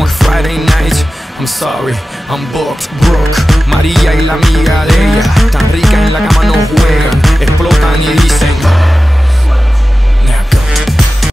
On Friday night. I'm sorry, I'm booked, broke. María y la amiga de